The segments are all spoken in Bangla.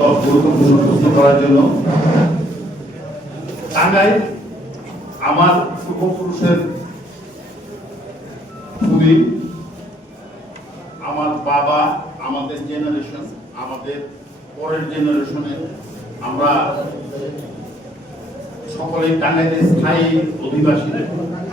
গুরুত্বপূর্ণ প্রশ্ন করার জন্য। টাঙ্গাই আমার পূর্বপুরুষের খুবই। আমার বাবা, আমাদের জেনারেশন আমাদের পরের জেনারেশনে আমরা সকলেই টাঙ্গাইলে স্থায়ী অধিবাসী।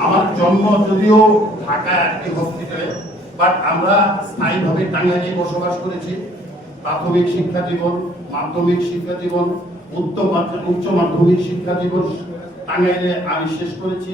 আমার জন্ম যদিও ঢাকা একটি হসপিটালে বাট আমরা স্থায়ীভাবে টাঙ্গাইলে বসবাস করেছি। প্রাথমিক শিক্ষা জীবন, মাধ্যমিক শিক্ষা জীবন, উচ্চ উচ্চ মাধ্যমিক শিক্ষা জীবন টাঙ্গাইলে আমি শেষ করেছি।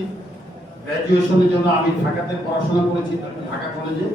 গ্র্যাজুয়েশনের জন্য আমি ঢাকাতে পড়াশোনা করেছি, ঢাকা কলেজে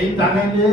এই টাঙ্গাইলে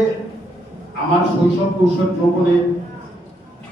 আমার শৈশব কৈশোর যৌবনে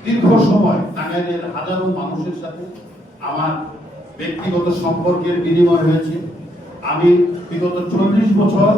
দীর্ঘ সময় টাঙ্গাইলের হাজারো মানুষের সাথে আমার ব্যক্তিগত সম্পর্কের বিনিময় হয়েছে। আমি বিগত চল্লিশ বছর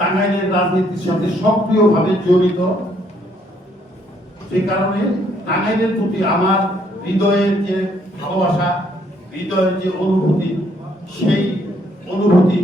টাঙ্গাইলের রাজনীতির সাথে সক্রিয়ভাবে জড়িত। যে কারণে টাঙ্গাইলের প্রতি আমার হৃদয়ের যে ভালোবাসা, হৃদয়ের যে অনুভূতি, সেই অনুভূতি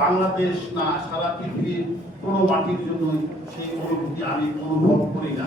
বাংলাদেশ না, সারা পৃথিবীর কোনো মাটির জন্যই সেই অনুভূতি আমি অনুভব করি না।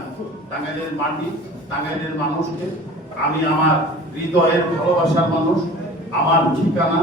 টাঙ্গাইলের মাটি, টাঙ্গাইলের মানুষকে, আমি আমার হৃদয়ের ভালোবাসার মানুষ, আমার ঠিকানা,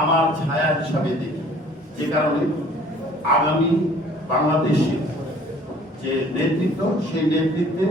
আমার ছায়া হিসাবে দেখি। যে কারণে আগামী বাংলাদেশে যে নেতৃত্ব, সেই নেতৃত্বে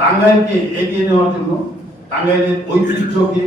টাঙ্গাইলকে এগিয়ে নেওয়ার জন্য, টাঙ্গাইলের ঐতিহ্যকে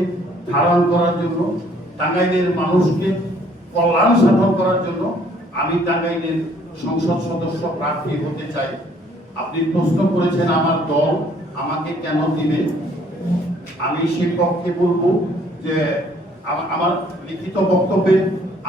ধারণ করার জন্য, টাঙ্গাইলের মানুষকে কল্যাণ সাধন করার জন্য আমি টাঙ্গাইলের সংসদ সদস্য প্রার্থী হতে চাই। আপনি প্রশ্ন করেছেন, আমার দল আমাকে কেন দিবে? আমি সে পক্ষে বলব যে আমার লিখিত বক্তব্যে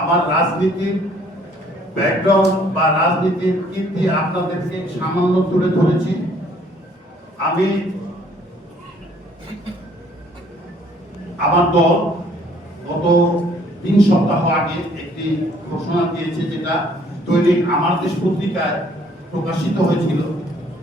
আমার রাজনীতির ব্যাকগ্রাউন্ড বা রাজনীতির কীর্তি আপনাদেরকে সামান্য তুলে ধরেছি। আমি আমার দল গত তিন সপ্তাহ আগে একটি ঘোষণা দিয়েছে যেটা দৈনিক আমার দেশ পত্রিকায় প্রকাশিত হয়েছিল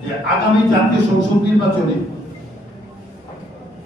যে আগামী জাতীয় সংসদ নির্বাচনে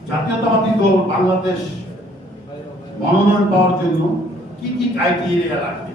জাতীয়তাবাদী দল বাংলাদেশ মনোনয়ন পাওয়ার জন্য কি কি ক্রাইটেরিয়া লাগবে?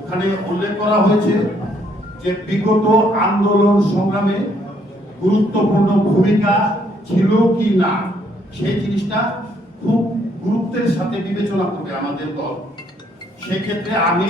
ওখানে উল্লেখ করা হয়েছে যে বিগত আন্দোলন সংগ্রামে গুরুত্বপূর্ণ ভূমিকা ছিল কি না, সেই জিনিসটা খুব গুরুত্বের সাথে বিবেচনা করবে আমাদের দল। সেই ক্ষেত্রে আমি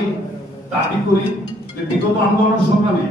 দাবি করি যে বিগত আন্দোলন সংগ্রামে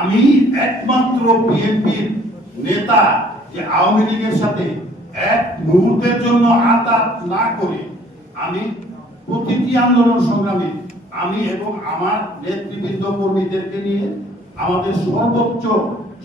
আমি একমাত্র বিএনপির নেতা যে আওয়ামী লীগের সাথে এক মুহূর্তের জন্য আঘাত না করে আমি প্রতিটি আন্দোলন সংগ্রামে আমি এবং আমার নেতৃবৃন্দ কর্মীদেরকে নিয়ে আমাদের সর্বোচ্চ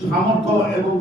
সামর্থ্য এবং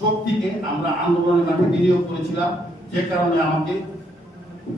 শক্তিকে আমরা আন্দোলনের মাঠে বিনিয়োগ করেছিলাম, যে কারণে আমাকে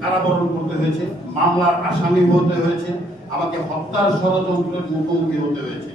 কারাবরণ করতে হয়েছে, মামলার আসামি হতে হয়েছে, আমাকে হত্যার ষড়যন্ত্রের মুখোমুখি হতে হয়েছে।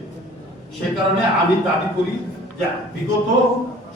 সে কারণে আমি দাবি করি যে বিগত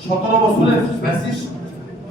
সতেরো বছরের ফ্যাসিস্ট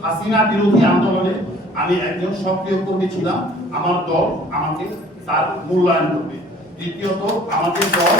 হাসিনা বিরোধী আন্দোলনে আমি একজন সক্রিয় কর্মী ছিলাম। আমার দল আমাকে তার মূল্যায়ন করবে। দ্বিতীয়ত, আমাদের দল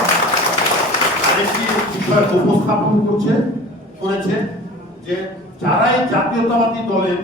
বিষয় উপস্থাপন করছে, করেছে যে যারাই জাতীয়তাবাদী দলের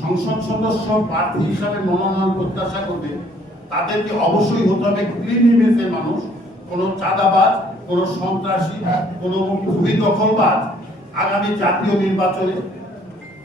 সংসদ সদস্য প্রার্থী হিসাবে মনোনয়ন প্রত্যাশা করবে, তাদেরকে অবশ্যই হতে হবে ক্লিন ইমেজের মানুষ, কোনো চাঁদাবাজ, কোনো সন্ত্রাসী, কোনো ভূমি দখলবাজ আগামী জাতীয় নির্বাচনে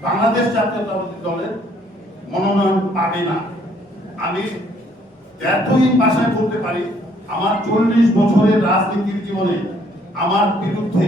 বাংলাদেশ জাতীয়তাবাদী দলের মনোনয়ন পাবে না। আমি ব্যর্থহীন ভাষায় বলতে পারি আমার চল্লিশ বছরের রাজনীতির জীবনে আমার বিরুদ্ধে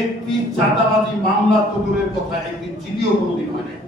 একটি চাঁদাবাজি মামলা তো দূরের কথা, একটি চিঠিও কোনোদিন হয় নাই।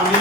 আমি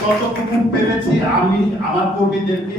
যতটুকু পেরেছি, আমি আমার কর্মীদেরকে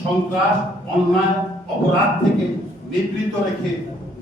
সন্ত্রাস, অন্যায়, অপরাধ থেকে নিবৃত রেখে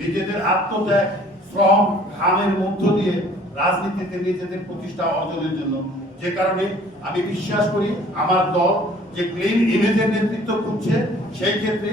নিজেদের আত্মত্যাগ, শ্রম, ঘামের মধ্য দিয়ে রাজনীতিতে নিজেদের প্রতিষ্ঠা অর্জনের জন্য। যে কারণে আমি বিশ্বাস করি, আমার দল যে ক্লিন ইমেজের নেতৃত্ব করছে সেই ক্ষেত্রে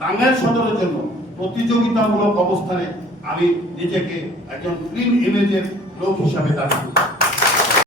টাঙ্গাইল সদরের জন্য প্রতিযোগিতামূলক অবস্থানে আমি নিজেকে একজন ফিল্ম ইমেজের লোক হিসাবে করি।